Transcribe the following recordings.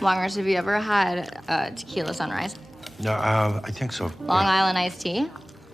Wongers, have you ever had uh, tequila sunrise? No, uh, I think so. Long yeah. Island iced tea?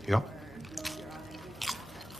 Yeah.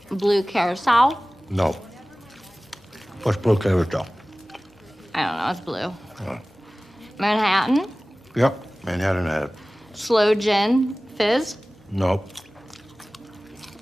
Blue carousel? No. What's blue carousel? I don't know, it's blue. Oh. Manhattan? Yep. Manhattan had it. Slow gin fizz? No.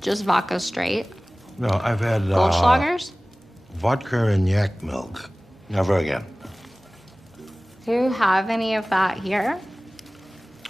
Just vodka straight? No, I've had uh, vodka and yak milk. Never again. Do you have any of that here?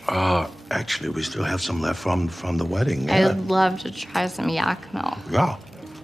Uh, actually, we still have some left from from the wedding. Yeah. I'd love to try some yak milk. Yeah.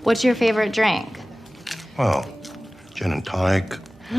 What's your favorite drink? Well, gin and tonic.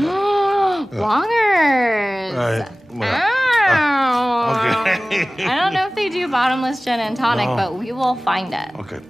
Wongers! Right. Well, Ow. okay. I don't know if they do bottomless gin and tonic, No. but we will find it. Okay.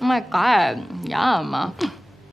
Oh my god, yum.